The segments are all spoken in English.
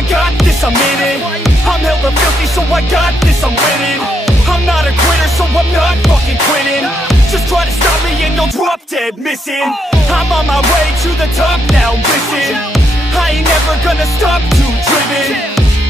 I got this, I'm in it. I'm hella filthy, so I got this, I'm winning. I'm not a quitter, so I'm not fucking quitting. Just try to stop me and you'll drop dead missing. I'm on my way to the top now, listen. I ain't never gonna stop, too driven.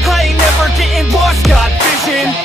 I ain't never getting lost, got vision.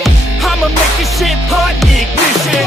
I'ma make this shit hot, ignition.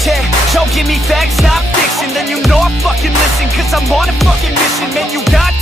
Yeah, yo, give me facts, not fiction. Then you know I fucking listen Cause I'm on a fucking mission. Man, you got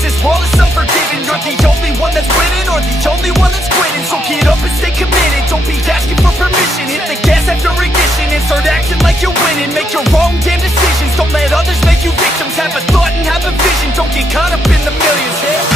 Cause this world is unforgiving You're the only one that's winning Or the only one that's quitting. So get up and stay committed. Don't be asking for permission. Hit the gas after ignition And start acting like you're winning. Make your own damn decisions. Don't let others make you victims. Have a thought and have a vision. Don't get caught up in the millions. Yeah?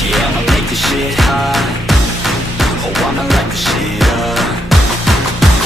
Yeah, I'ma make this shit hot. Oh, I'ma light this shit up.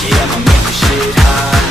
Yeah, I'ma make this shit hot.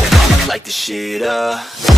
Oh, I'ma light this shit up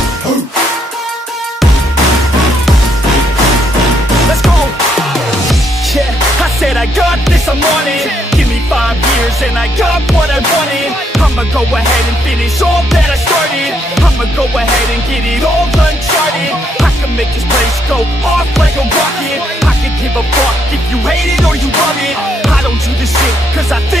got this, I'm on it Give me five years and I got what I wanted. I'ma go ahead and finish all that I started. I'ma go ahead and get it all uncharted. I can make this place go off like a rocket. I can give a fuck if you hate it or you love it. I don't do this shit cause I think